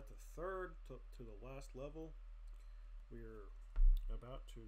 at the third to, to the last level. We're about to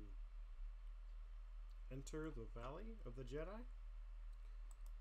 enter the Valley of the Jedi.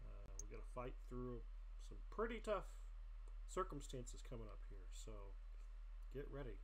Uh, we got to fight through some pretty tough circumstances coming up here, so get ready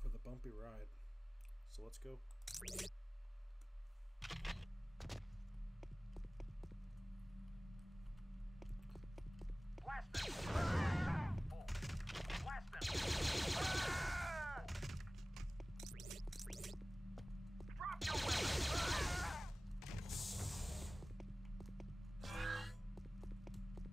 for the bumpy ride. So let's go.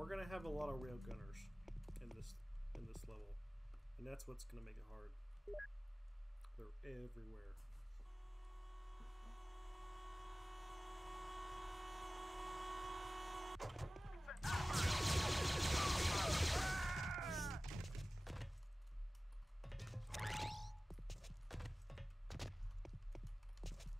We're gonna have a lot of railgunners in this in this level, and that's what's gonna make it hard. They're everywhere.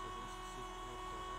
So there's the secret right there.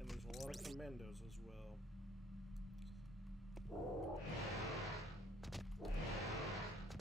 And there's a lot of commandos as well.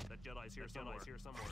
That Jedi's here somewhere. Jedi's here somewhere.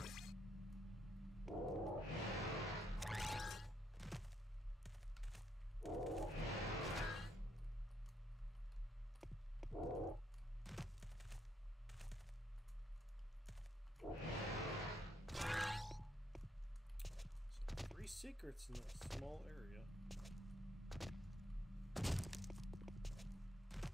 So three secrets in that small area.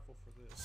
Rifle for this.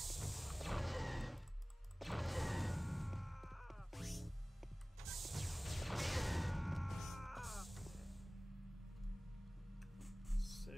So,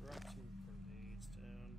drop some grenades down.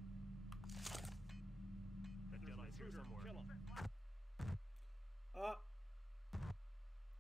That Jedi's here somewhere. Kill 'em. Up.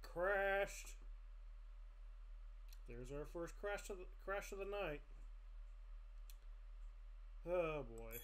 Crashed. There's our first crash of the crash of the night. Oh boy.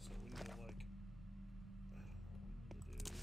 So we need to like I don't know what we need to do.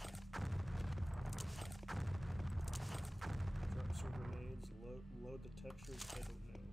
Drop some grenades, load, load the textures, I don't know.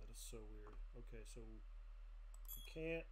That is so weird. Okay, so you can't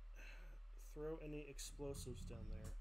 throw any explosives down there.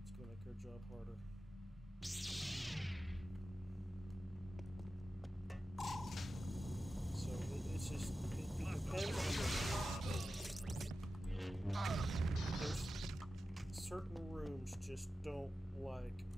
It's gonna make our job harder. So it, it's just it, it depends on there's certain rooms just don't like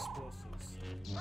explosives.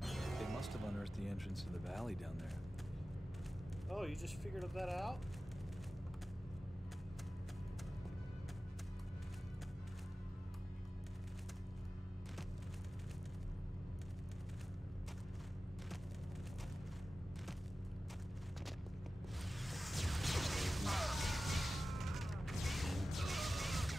They must have unearthed the entrance to the valley down there. Oh, you just figured that out?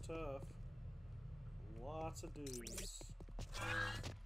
Is where it gets tough. Lots of dudes.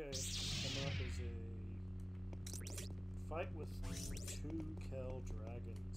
Okay, coming up is a fight with two Kell dragons.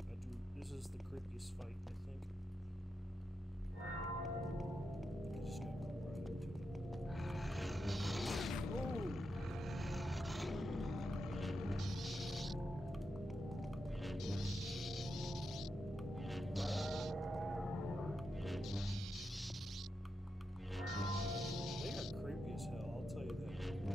I do. This is the creepiest fight, I think.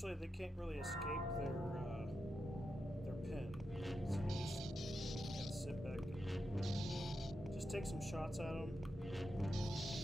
Fortunately, they can't really escape their uh, their pen. So you just gotta sit back and just take some shots at them.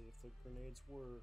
See if the grenades work.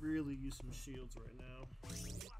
Really use some shields right now.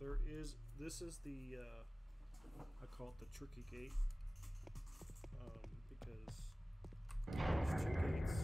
There is. This is the. Uh, I call it the tricky gate. Um, because there's two gates.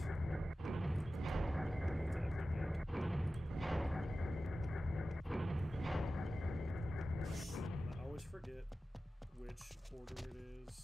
I always forget which order it is.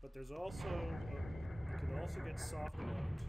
But there's also. A, you can also get soft locked.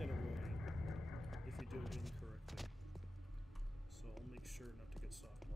in a way if you do it incorrectly. So I'll make sure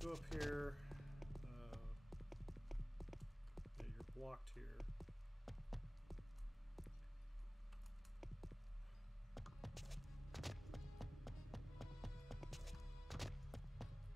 go up here. Uh, yeah, you're blocked here.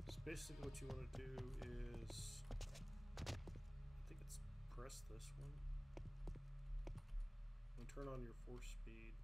Just basically what you want to do is I think it's press this one and turn on your force speed.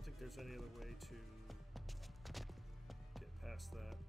Don't think there's any other way to get past that.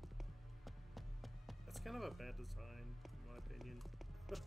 That's kind of a bad design, in my opinion.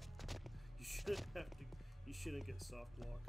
you shouldn't have to. You shouldn't get soft lock.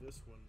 This one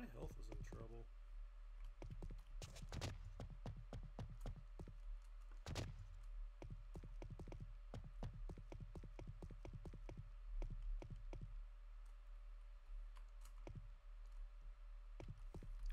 My health is in trouble.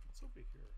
What's over here?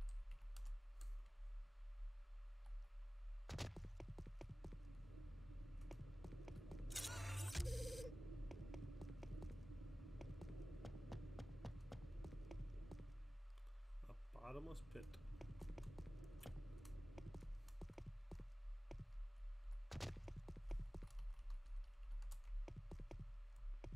A pit.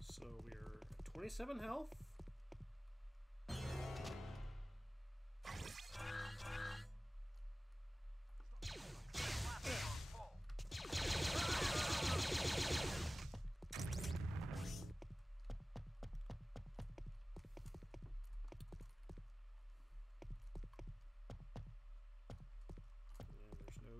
So we're at 27 health.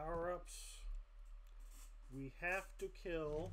There's no power ups. We have to kill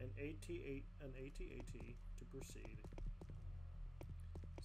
an AT8 an AT-AT to proceed.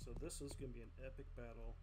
So this is going to be an epic battle.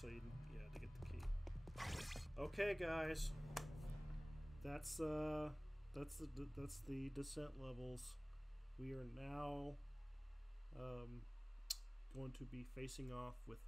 so you yeah to get the key. Okay, guys, that's uh that's the that's the descent levels. We are now um, going to be facing off with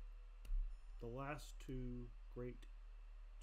the last two great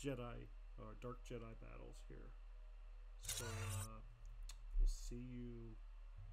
Jedi or Dark Jedi battles here. So uh, we'll see you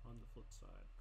on the flip side.